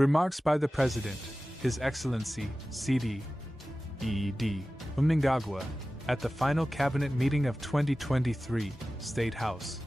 Remarks by the President, His Excellency, C.D. E.D. Mnangagwa, at the final Cabinet meeting of 2023, State House.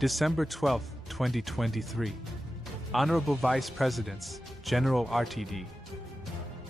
December 12, 2023. Honorable Vice Presidents, General RTD.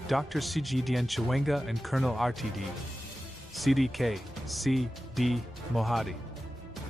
Dr. C.G. D.N. Chiwenga and Colonel RTD. CDK, C. D. Mohadi.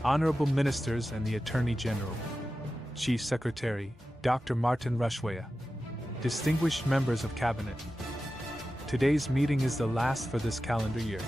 Honorable Ministers and the Attorney General. Chief Secretary, Dr. Martin Rushwaya. Distinguished members of Cabinet. Today's meeting is the last for this calendar year.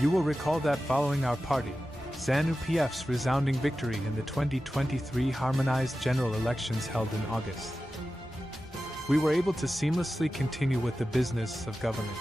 You will recall that following our party, ZANU PF's resounding victory in the 2023 harmonized general elections held in August, we were able to seamlessly continue with the business of government.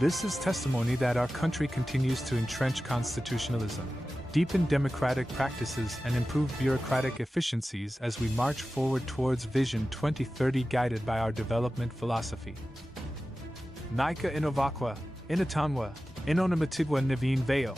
This is testimony that our country continues to entrench constitutionalism, deepen democratic practices, and improve bureaucratic efficiencies as we march forward towards Vision 2030 guided by our development philosophy. Nika Inovakwa, Inatanwa, Inonamatigwa Naveen Veo.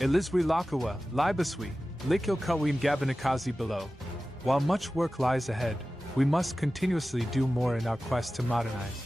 Elizwi Lakawa, Libaswi, Likil Kawin Gabanakazi below. While much work lies ahead, we must continuously do more in our quest to modernize,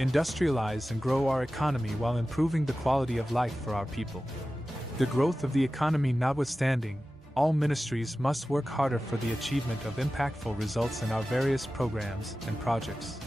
industrialize, and grow our economy while improving the quality of life for our people. The growth of the economy notwithstanding, all ministries must work harder for the achievement of impactful results in our various programs and projects.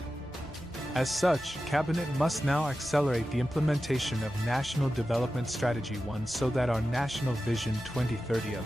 As such, Cabinet must now accelerate the implementation of National Development Strategy 1 so that our National Vision 2030 of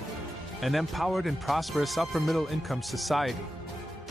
an empowered and prosperous upper middle income society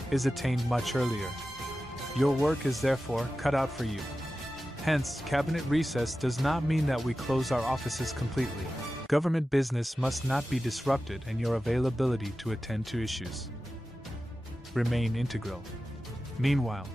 is attained much earlier. Your work is therefore cut out for you. Hence, cabinet recess does not mean that we close our offices completely. Government business must not be disrupted and your availability to attend to issues remain integral. Meanwhile,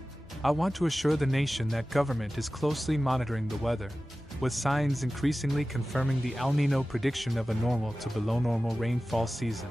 I want to assure the nation that government is closely monitoring the weather, with signs increasingly confirming the El Nino prediction of a normal to below normal rainfall season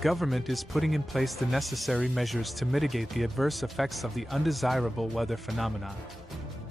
government is putting in place the necessary measures to mitigate the adverse effects of the undesirable weather phenomenon.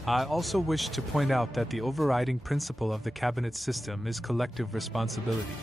I also wish to point out that the overriding principle of the cabinet system is collective responsibility,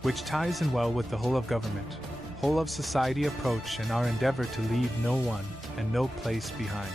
which ties in well with the whole of government, whole of society approach and our endeavor to leave no one and no place behind.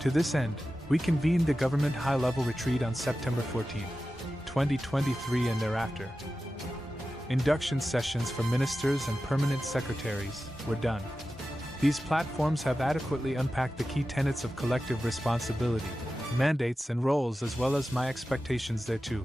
To this end, we convened the government high level retreat on September 14, 2023 and thereafter, induction sessions for ministers and permanent secretaries were done. These platforms have adequately unpacked the key tenets of collective responsibility, mandates, and roles, as well as my expectations thereto.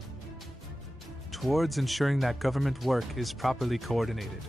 Towards ensuring that government work is properly coordinated.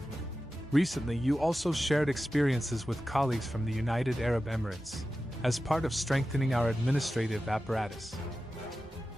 Recently, you also shared experiences with colleagues from the United Arab Emirates, as part of strengthening our administrative apparatus.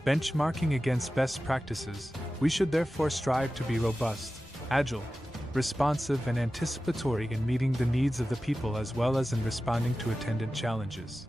Benchmarking against best practices, we should therefore strive to be robust, agile, responsive, and anticipatory in meeting the needs of the people as well as in responding to attendant challenges.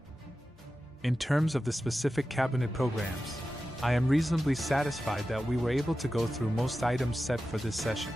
In terms of the specific cabinet programs, I am reasonably satisfied that we were able to go through most items set for this session.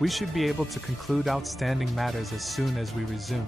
We should be able to conclude outstanding matters as soon as we resume.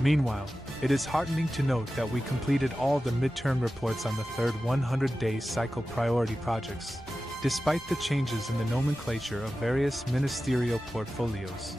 Meanwhile, it is heartening to note that we completed all the midterm reports on the third 100 day cycle priority projects, despite the changes in the nomenclature of various ministerial portfolios.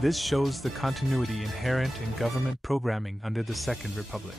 This shows the continuity inherent in government programming under the Second Republic.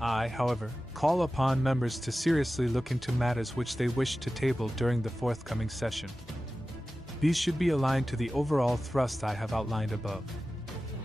I, however, call upon members to seriously look into matters which they wish to table during the forthcoming session. These should be aligned to the overall thrust I have outlined above.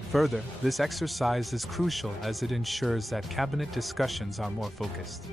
Further, this exercise is crucial as it ensures that cabinet discussions are more focused.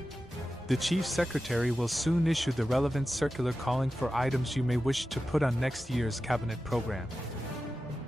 The Chief Secretary will soon issue the relevant circular calling for items you may wish to put on next year's cabinet program.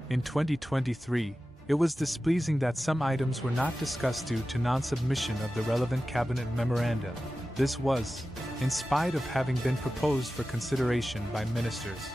In 2023, it was displeasing that some items were not discussed due to non submission of the relevant cabinet memoranda. This was, in spite of having been proposed for consideration by ministers.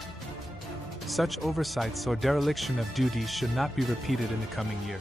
Such oversights or dereliction of duty should not be repeated in the coming year.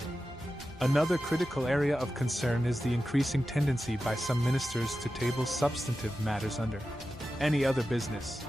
Another critical area of concern is the increasing tendency by some ministers to table substantive matters under any other business.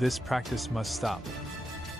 This practice must stop.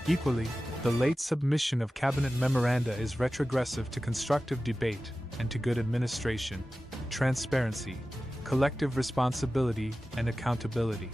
Equally, the late submission of cabinet memoranda is retrogressive to constructive debate and to good administration, transparency, collective responsibility, and accountability.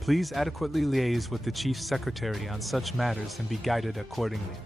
Please adequately liaise with the Chief Secretary on such matters and be guided accordingly.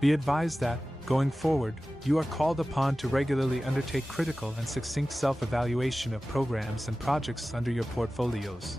Be advised that, going forward, you are called upon to regularly undertake critical and succinct self evaluation of programs and projects under your portfolios.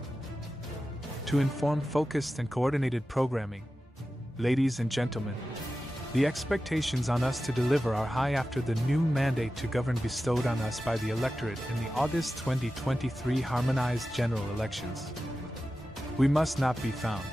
To inform focused and coordinated programming, ladies and gentlemen, the expectations on us to deliver are high after the new mandate to govern bestowed on us by the electorate in the August 2023 harmonized general elections. We must not be found,